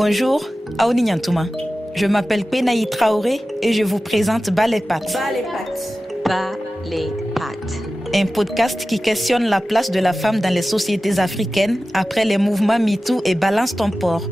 Bonjour, Aouni Nyantouma. Je m'appelle Penaï Traoré et je vous présente. Bas les pattes. Bas les pattes. Un podcast qui questionne la place de la femme dans les sociétés africaines après les mouvements MeToo et Balance ton port.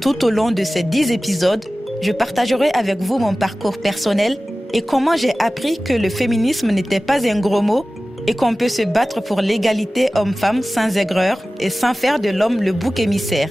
Tout au long de ces dix épisodes, je partagerai avec vous mon parcours personnel et comment j'ai appris que le féminisme n'était pas un gros mot et qu'on peut se battre pour l'égalité homme-femme sans aigreur et sans faire de l'homme le bouc émissaire,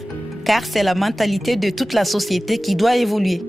car c'est la mentalité de toute la société qui doit évoluer.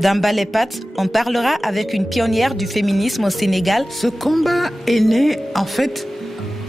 Dans Pattes, on parlera avec une pionnière du féminisme au Sénégal. Ce combat est né en fait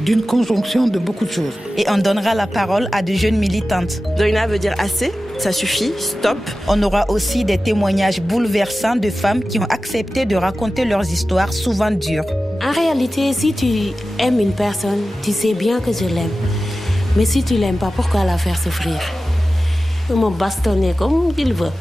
d'une conjonction de beaucoup de choses. Et on donnera la parole à de jeunes militantes. Doina veut dire assez, ça suffit, stop. On aura aussi des témoignages bouleversants de femmes qui ont accepté de raconter leurs histoires souvent dures. En réalité, si tu aimes une personne, tu sais bien que je l'aime. Mais si tu l'aimes pas, pourquoi la faire souffrir? Me bastonner comme il veut.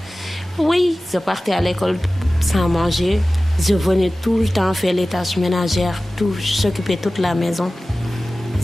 Oui, je partais à l'école sans manger. Je venais tout le temps faire les tâches ménagères, tout, s'occuper toute la maison.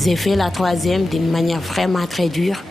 J'ai fait la troisième d'une manière vraiment très dure.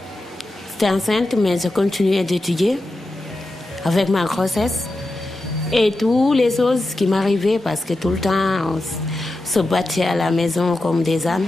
J'étais enceinte, mais je continuais d'étudier avec ma grossesse et toutes les choses qui m'arrivaient parce que tout le temps on se battait à la maison comme des ânes.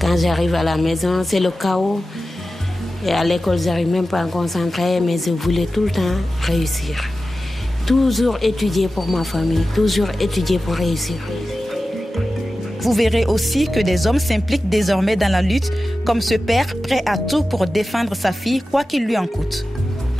Quand j'arrive à la maison, c'est le chaos. Et à l'école, j'arrive même pas à me concentrer, mais je voulais tout le temps réussir. Toujours étudier pour ma famille, toujours étudier pour réussir. Vous verrez aussi que des hommes s'impliquent désormais dans la lutte, comme ce père prêt à tout pour défendre sa fille, quoi qu'il lui en coûte.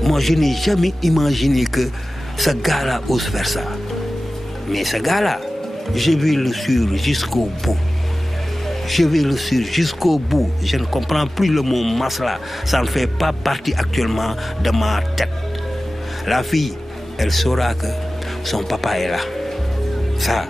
Moi, je n'ai jamais imaginé que ce gars-là ose faire ça. Mais ce gars-là, je vais le suivre jusqu'au bout. Je vais le suivre jusqu'au bout. Je ne comprends plus le mot masla. Ça ne fait pas partie actuellement de ma tête. La fille, elle saura que son papa est là. Ça,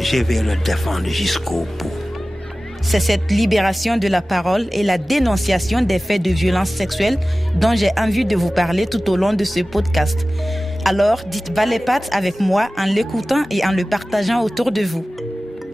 je vais le défendre jusqu'au bout. C'est cette libération de la parole et la dénonciation des faits de violence sexuelle dont j'ai envie de vous parler tout au long de ce podcast. Alors, dites bas les pattes avec moi en l'écoutant et en le partageant autour de vous.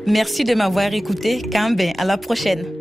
Merci de m'avoir écouté. Camben, à la prochaine.